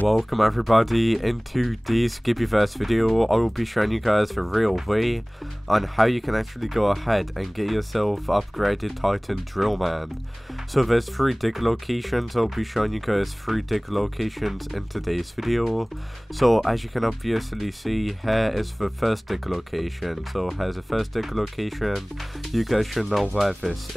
Welcome everybody into this Skibiverse video. I will be showing you guys the real way on how you can actually go ahead and get yourself upgraded Titan Drillman. So there's three dig locations. I'll be showing you guys three dig locations in today's video. So as you can obviously see, here is the first dig location. So here's the first dig location. You guys should know where this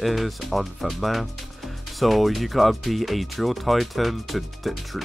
is on the map. So you gotta be a drill titan to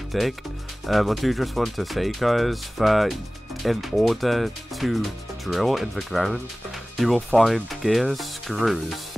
dig. Um, I do just want to say guys that in order to drill in the ground, you will find gears, screws,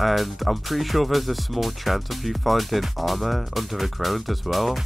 and I'm pretty sure there's a small chance of you finding armor under the ground as well.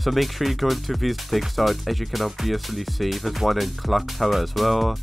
So make sure you go into these dig sites as you can obviously see there's one in Clock Tower as well.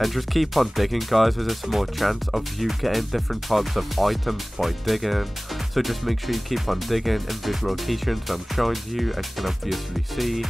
And just keep on digging guys, there's a small chance of you getting different types of items by digging. So just make sure you keep on digging in these locations I'm showing you, as you can obviously see.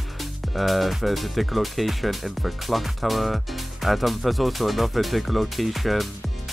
Uh, there's a dig location in the clock tower, and um, there's also another dig location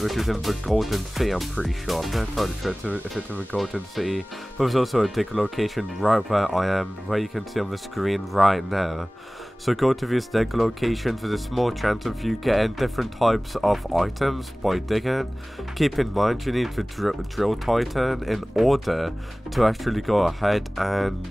which is in the Golden City, I'm pretty sure. I'm not entirely sure if it's in the Golden City. But there's also a dig location right where I am, where you can see on the screen right now. So go to this dig location for a small chance of you getting different types of items by digging. Keep in mind you need to dr drill titan in order to actually go ahead and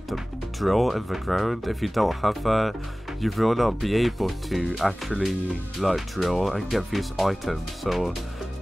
drill in the ground. If you don't have that, you will not be able to actually like drill and get these items. So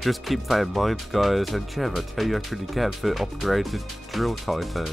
just keep that in mind guys and that's how you actually get the upgraded drill titan.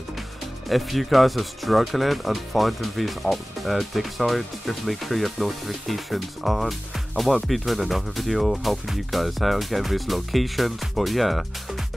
If you guys are struggling and finding these uh, dig sites, just make sure you have notifications on. I might be doing another video helping you guys out and getting these locations, but yeah,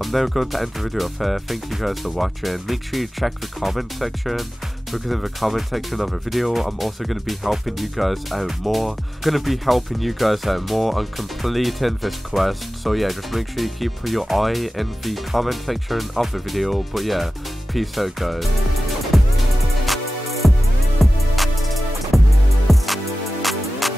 I'm now going to end the video off here. Thank you guys for watching. Make sure you check the comment section because in the comment section of the video I'm also going to be helping you guys out more. Going to be helping you guys out more on completing this quest. So yeah just make sure you keep your eye in the comment section of the video. But yeah peace out guys